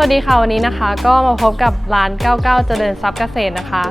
สวัสดีค่ะวันนี้นะคะก็มาพบกับร้าน 99 เจริญทรัพย์เกษตรนะคะ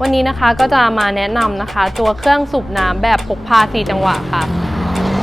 วันนี้นะคะก็จะมาแนะนำนะคะ ตัวเครื่องสูบน้ำแบบพกพา 4 จังหวะค่ะ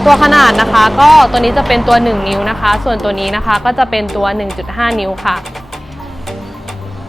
ตัวขนาดนะคะก็ตัวนี้จะเป็นตัว 1 นิ้วนะคะ ส่วนตัวนี้นะคะก็จะเป็นตัว 1.5 นิ้วค่ะ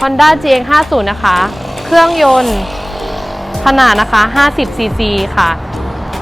Honda GX50 นะคะ เครื่องยนต์ขนาดนะคะ 50 cc ค่ะ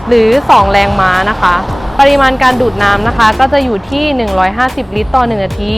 หรือ 2 แรงม้านะคะ ปริมาณการดูดน้ำนะคะ ก็จะอยู่ที่ 150 ลิตรต่อ 1 นาที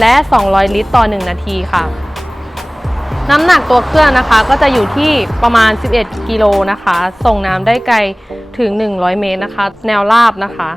และ 200 ลิตรต่อ 1 นาทีค่ะ น้ำหนักตัวเครื่องนะคะก็จะอยู่ที่ประมาณ 11 กิโลนะคะ ส่งน้ำได้ไกลถึง 100 เมตรนะคะ แนวราบนะคะ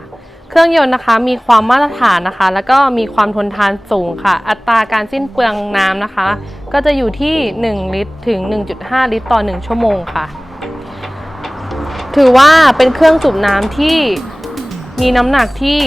เครื่องยนต์นะคะมีความมาตรฐานนะคะ แล้วก็มีความทนทานสูงค่ะ อัตราการสิ้นเปลืองน้ำนะคะ ก็จะอยู่ที่ 1 ลิตรถึง 1.5 ลิตรต่อ 1 ชั่วโมงค่ะ ถือว่าเป็นเครื่องสูบน้ำที่มีน้ำหนักที่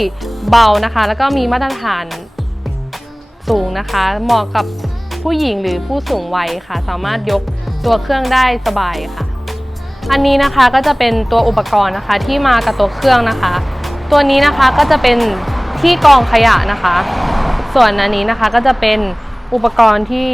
เบานะคะ แล้วก็มีมาตรฐาน สูงนะคะ เหมาะกับผู้หญิงหรือผู้สูงวัยค่ะ สามารถยกตัวเครื่องได้สบายค่ะ อันนี้นะคะก็จะเป็นตัวอุปกรณ์นะคะที่มากับตัวเครื่องนะคะ ตัวนี้นะคะก็จะเป็นที่กองขยะนะคะ ส่วนอันนี้นะคะก็จะเป็นอุปกรณ์ที่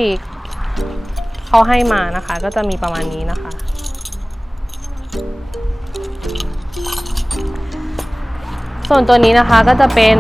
เขาให้มานะคะ ก็จะมีประมาณนี้นะคะส่วนตัวนี้นะคะก็จะเป็น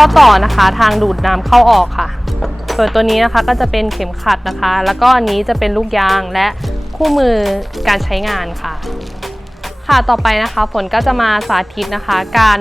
ข้อต่อนะคะทางดูดน้ำเข้าออกค่ะ ส่วนตัวนี้นะคะก็จะเป็นเข็มขัดนะคะ แล้วก็อันนี้จะเป็นลูกยางและคู่มือการใช้งานค่ะ ค่ะต่อไปนะคะฝนก็จะมาสาธิตนะคะ การ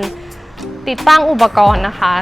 ติดตั้งอุปกรณ์นะคะ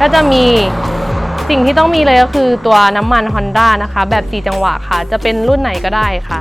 ก็จะมีสิ่งที่ต้องมีเลยก็คือตัวน้ำมัน Honda นะคะ แบบ 4 จังหวะค่ะ จะเป็นรุ่นไหนก็ได้ค่ะ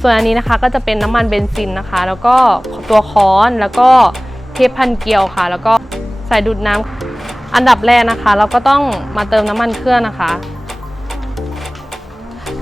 ส่วนอันนี้นะคะก็จะเป็นน้ำมันเบนซินนะคะ แล้วก็ตัวค้อนแล้วก็เทปพันเกลียวค่ะ แล้วก็สายดูดน้ำ อันดับแรกนะคะ เราก็ต้องมาเติมน้ำมันเครื่องนะคะ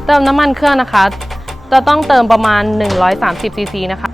เติมน้ำมันเครื่องนะคะ จะต้องเติมประมาณ 130ซีซีนะคะ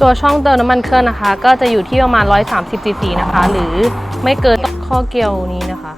ตัวช่องเติมน้ำมันเครื่องนะคะ ก็จะอยู่ที่ประมาณ 130 cc นะคะ หรือไม่เกินข้อเกี่ยวนี้นะคะ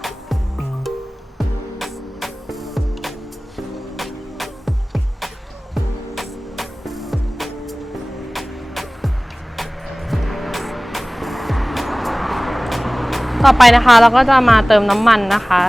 ต่อไปนะคะเราก็จะมาเติมน้ำมันนะคะ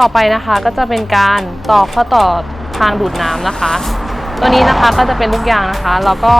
ต่อไปนะคะก็จะเป็นการต่อข้อต่อ ทางดูดน้ำนะคะ ตัวนี้นะคะก็จะเป็นลูกยางนะคะ แล้วก็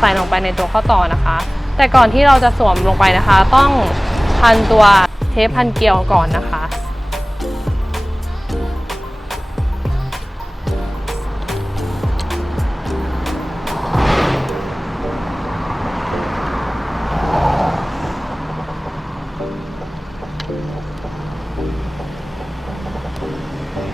ใส่ลงไปในตัวข้อต่อนะคะ แต่ก่อนที่เราจะสวมลงไปนะคะ ต้องพันตัวเทปพันเกลียวก่อนนะคะ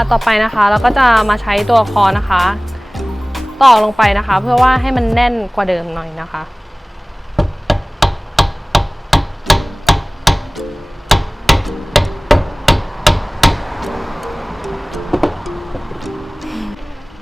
ค่ะต่อไปนะคะ เราก็จะมาใช้ตัวคอนะคะต่อลงไปนะคะ เพื่อว่าให้มันแน่นกว่าเดิมหน่อยนะคะ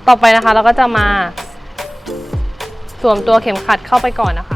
ต่อไปนะคะเราก็จะมา สวมตัวเข็มขัดเข้าไปก่อนนะคะ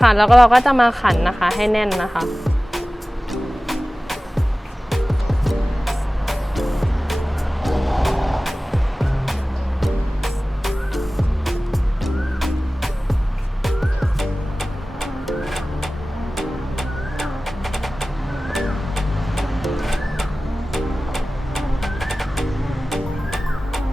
ค่ะ แล้วก็เราก็จะมาขันนะคะให้แน่นนะคะ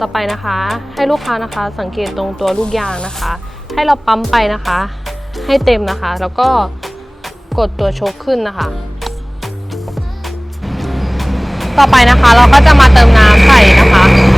ต่อไปนะคะ ให้ลูกค้านะคะ สังเกตตรงตัวลูกยางนะคะ ให้เราปั๊มไปนะคะ ให้เต็มนะคะ แล้วก็กดตัวโชคขึ้นนะคะ ต่อไปนะคะเราก็จะมาเติมน้ำใส่นะคะค่ะ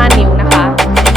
1.5 นิ้วนะคะ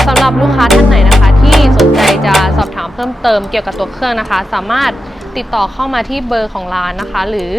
สำหรับลูกค้าท่านไหนนะคะ ที่สนใจจะสอบถามเพิ่มเติมเกี่ยวกับตัวเครื่องนะคะ สามารถติดต่อเข้ามาที่เบอร์ของร้านนะคะ หรือ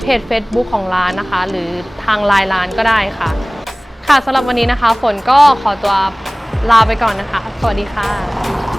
เพจ Facebook ของร้านนะคะ หรือทางไลน์ร้านก็ได้ค่ะ ค่ะสำหรับวันนี้นะคะ ฝนก็ขอตัวลาไปก่อนนะคะ สวัสดีค่ะ